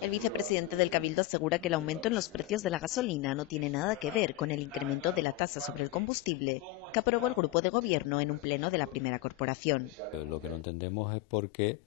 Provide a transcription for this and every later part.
El vicepresidente del Cabildo asegura que el aumento en los precios de la gasolina no tiene nada que ver con el incremento de la tasa sobre el combustible que aprobó el grupo de gobierno en un pleno de la primera corporación. Lo que no entendemos es por qué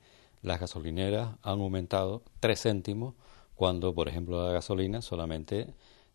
las gasolineras han aumentado tres céntimos cuando, por ejemplo, la gasolina solamente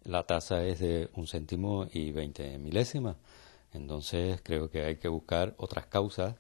la tasa es de un céntimo y veinte milésimas. Entonces creo que hay que buscar otras causas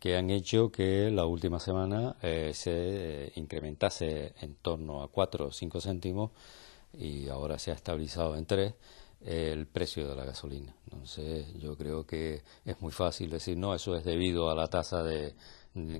que han hecho que la última semana eh, se eh, incrementase en torno a 4 o 5 céntimos y ahora se ha estabilizado en 3 eh, el precio de la gasolina. Entonces yo creo que es muy fácil decir, no, eso es debido a la tasa de,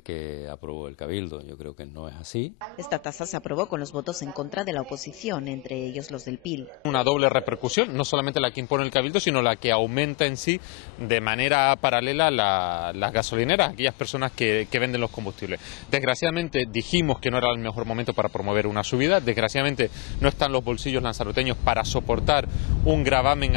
que aprobó el Cabildo. Yo creo que no es así. Esta tasa se aprobó con los votos en contra de la oposición, entre ellos los del PIL. Una doble repercusión, no solamente la que impone el Cabildo, sino la que aumenta en sí de manera paralela las gasolineras, aquellas personas que, que venden los combustibles. Desgraciadamente dijimos que no era el mejor momento para promover una subida, desgraciadamente no están los bolsillos lanzaroteños para soportar un gravamen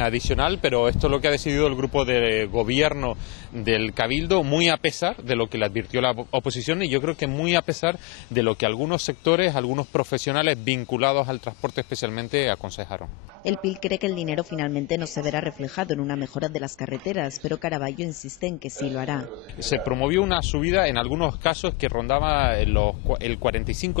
adicional, pero esto es lo que ha decidido el grupo de gobierno del Cabildo, muy a pesar de lo que le advirtió la oposición y yo creo que muy a pesar de lo que algunos sectores, algunos profesionales vinculados al transporte especialmente aconsejaron. El PIL cree que el dinero finalmente no se verá reflejado en una mejora de las carreteras, pero Caraballo insiste en que sí lo hará. Se promovió una subida en algunos casos que rondaba los, el 45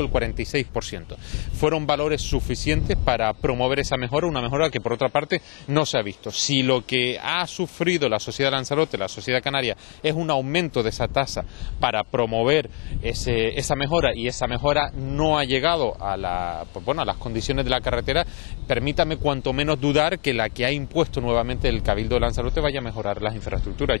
el 46%. Fueron valores suficientes para promover esa mejora, una mejora que por otra parte no se ha visto. Si lo que ha sufrido la sociedad de Lanzarote, la sociedad canaria, es un aumento de esa tasa para promover ese, esa mejora y esa mejora no ha llegado a, la, pues bueno, a las condiciones de la carretera, permítame cuanto menos dudar que la que ha impuesto nuevamente el Cabildo de Lanzarote vaya a mejorar las infraestructuras.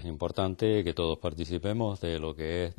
Es importante que todos participemos de lo que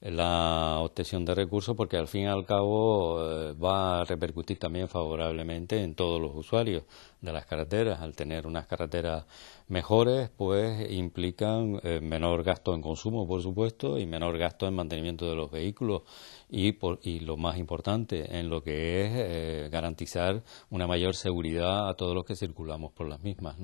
es la obtención de recursos porque al fin y al cabo eh, repercutir también favorablemente en todos los usuarios de las carreteras. Al tener unas carreteras mejores, pues implican eh, menor gasto en consumo, por supuesto, y menor gasto en mantenimiento de los vehículos y, y lo más importante, en lo que es eh, garantizar una mayor seguridad a todos los que circulamos por las mismas.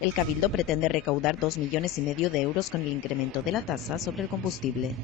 El Cabildo pretende recaudar dos millones y medio de euros con el incremento de la tasa sobre el combustible.